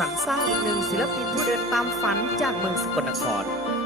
สรรสร้างอีกหนึ่งศิลปินผู้เดินตามฝันจากเมืองสกลนคร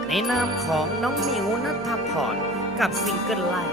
ในนามของน้องมิวนัทพรกับซิงเกิลไล่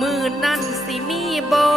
มือนั่นสิมีบอ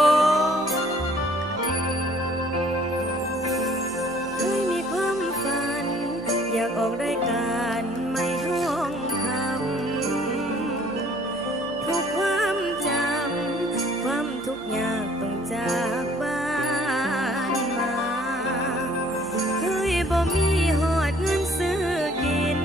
บ่มีหอดเงินซื้อกิน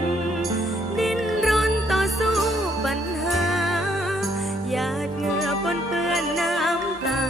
ดินรนต่อสู้ปัญหาหยาดเหงื่อปนเปื้อนน้ำตา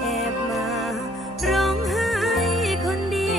แอบมาร้องไห้คนเดี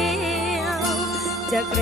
ยวจะแกร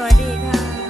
สวัสดีค่ะ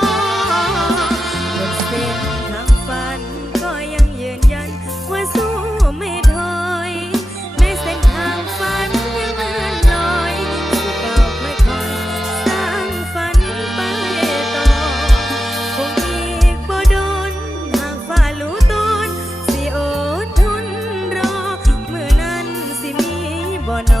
bueno.